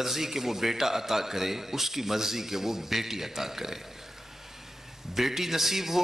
मर्ज़ी के वो बेटा अता करे, उसकी मर्ज़ी के वो बेटी अता करे। बेटी नसीब हो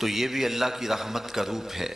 तो ये भी अल्लाह की रहमत का रूप है।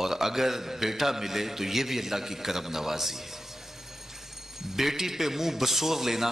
और अगर बेटा मिले तो ये भी अल्लाह की करम नवाजी है। बेटी पे मुँह बसोर लेना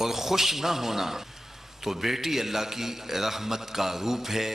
और खुश ना होना तो बेटी अल्लाह की रहमत का रूप है,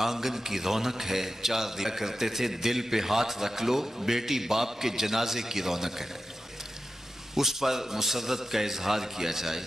आँगन की रौनक है, चार दिया करते थे, दिल पे हाथ रख लो, बेटी बाप के जनाजे की रौनक है। उस पर मुसरत का इजहार किया जाए।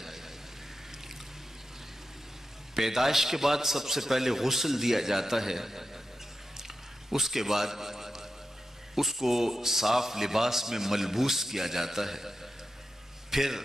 पैदाइश के बाद सबसे पहले गसल दिया जाता है। उसके बाद उसको साफ़ लिबास में मलबूस किया जाता है। फिर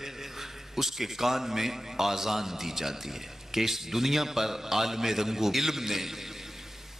उसके कान में आजान दी जाती है कि इस दुनिया पर आलम रंगो इल्म ने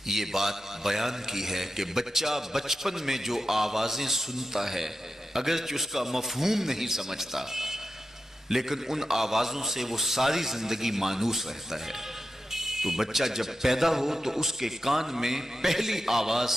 ये बात बयान की है कि बच्चा बचपन में जो आवाज़ें सुनता है अगरचे उसका मफहूम नहीं समझता, लेकिन उन आवाज़ों से वो सारी ज़िंदगी मानूस रहता है। तो बच्चा जब पैदा हो तो उसके कान में पहली आवाज़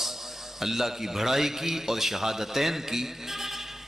अल्लाह की भड़ाई की और शहादतैन की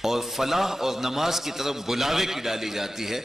और फलाह और नमाज़ की तरफ़ बुलावे की डाली जाती है,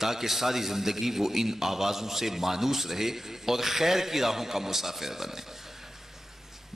ताकि सारी ज़िंदगी वो इन आवाज़ों से मानूस रहे और खैर की राहों का मुसाफिर बने।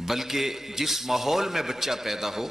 बल्कि जिस माहौल में बच्चा पैदा हो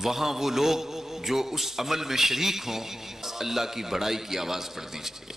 वहाँ वो लोग जो उस अमल में शरीक हों, अल्लाह की बड़ाई की आवाज़ पढ़नी चाहिए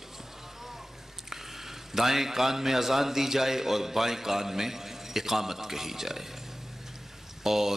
दाएँ कान में अजान दी जाए और बाएँ कान में इकामत कही जाए और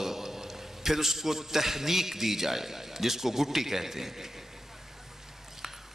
फिर उसको तहनीक दी जाए, जिसको गुट्टी कहते हैं।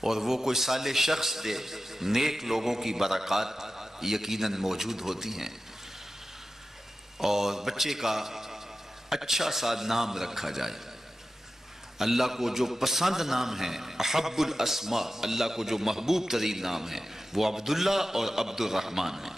और वो कोई साले शख्स दे, नेक लोगों की बरकत यकीनन मौजूद होती हैं। और बच्चे का अच्छा सा नाम रखा जाए। अल्लाह को जो पसंद नाम है अहबुल असमा, अल्लाह को जो महबूब तरीन नाम है, वो अब्दुल्ला और अब्दुल रहमान है।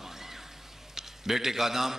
बेटे का नाम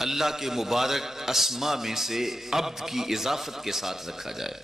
अल्लाह के मुबारक असमा में से अब्द की इजाफत के साथ रखा जाए।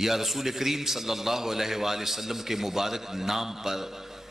या रसूल करीम वसल्लम के मुबारक नाम पर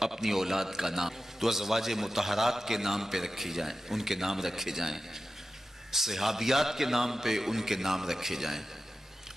अपनी औलाद का नाम तो अजवाज मतहरात के नाम पे रखी जाए, उनके नाम रखे जाएँ। सहाबियात के नाम पे उनके नाम रखे जाएँ।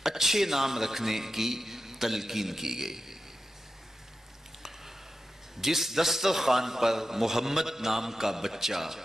अच्छे नाम रखने की तलकीन की गई। जिस दस्तरखान पर मोहम्मद नाम का बच्चा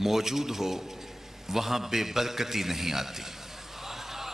मौजूद हो, वहाँ बेबरकती नहीं आती।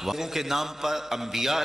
वहों के नाम पर अम्बिया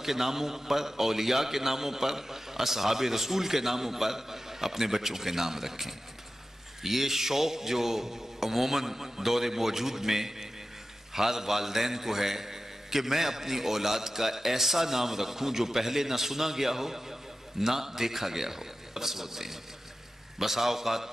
के नामों पर, औलिया के नामों पर, असहाब रसूल के नामों पर अपने बच्चों के नाम रखें। ये शौक जो अमूमन दौर मौजूद में हर वालदेन को है कि मैं अपनी औलाद का ऐसा नाम रखूँ जो पहले ना सुना गया हो, ना देखा गया हो। होते हैं बस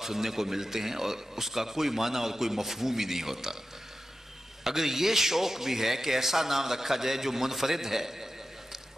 सुनने को मिलते हैं और उसका कोई माना और कोई मफहूम ही नहीं होता। अगर ये शौक भी है कि ऐसा नाम रखा जाए जो मुनफरद है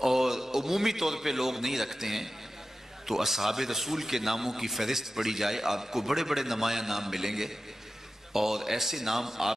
और अमूमी तौर पे लोग नहीं रखते हैं तो असहाब रसूल के नामों की फहरिस्त पड़ी जाए, आपको बड़े बड़े नमाया नाम मिलेंगे। और ऐसे नाम आप